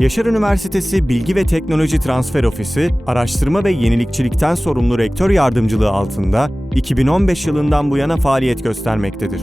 Yaşar Üniversitesi Bilgi ve Teknoloji Transfer Ofisi, araştırma ve yenilikçilikten sorumlu rektör yardımcılığı altında 2015 yılından bu yana faaliyet göstermektedir.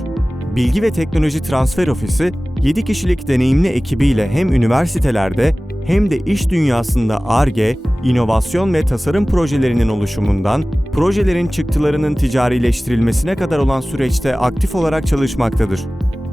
Bilgi ve Teknoloji Transfer Ofisi, 7 kişilik deneyimli ekibiyle hem üniversitelerde hem de iş dünyasında ARGE, inovasyon ve tasarım projelerinin oluşumundan, projelerin çıktılarının ticarileştirilmesine kadar olan süreçte aktif olarak çalışmaktadır.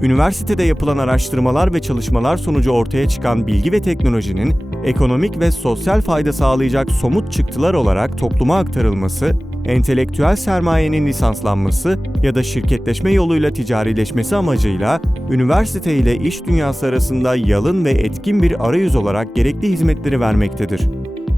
Üniversitede yapılan araştırmalar ve çalışmalar sonucu ortaya çıkan bilgi ve teknolojinin ekonomik ve sosyal fayda sağlayacak somut çıktılar olarak topluma aktarılması, entelektüel sermayenin lisanslanması ya da şirketleşme yoluyla ticarileşmesi amacıyla üniversite ile iş dünyası arasında yalın ve etkin bir arayüz olarak gerekli hizmetleri vermektedir.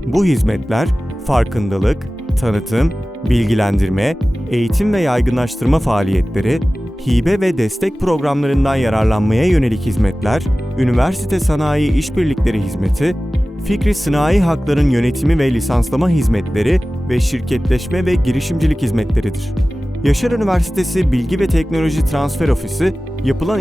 Bu hizmetler farkındalık, tanıtım, bilgilendirme, eğitim ve yaygınlaştırma faaliyetleri, hibe ve destek programlarından yararlanmaya yönelik hizmetler, üniversite sanayi işbirlikleri hizmeti, fikri sınai hakların yönetimi ve lisanslama hizmetleri ve şirketleşme ve girişimcilik hizmetleridir. Yaşar Üniversitesi Bilgi ve Teknoloji Transfer Ofisi, yapılan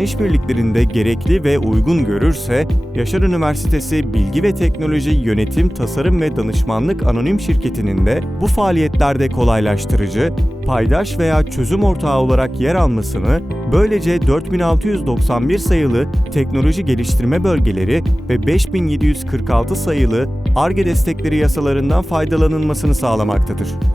işbirliklerinde gerekli ve uygun görürse, Yaşar Üniversitesi Bilgi ve Teknoloji Yönetim, Tasarım ve Danışmanlık Anonim Şirketi'nin de bu faaliyetlerde kolaylaştırıcı, paydaş veya çözüm ortağı olarak yer almasını, böylece 4691 sayılı teknoloji geliştirme bölgeleri ve 5746 sayılı ARGE destekleri yasalarından faydalanılmasını sağlamaktadır.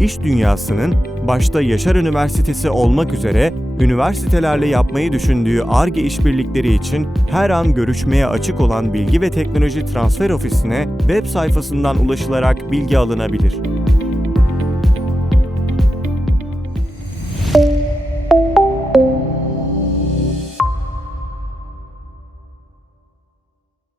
İş dünyasının başta Yaşar Üniversitesi olmak üzere üniversitelerle yapmayı düşündüğü ARGE işbirlikleri için her an görüşmeye açık olan Bilgi ve Teknoloji Transfer Ofisi'ne web sayfasından ulaşılarak bilgi alınabilir.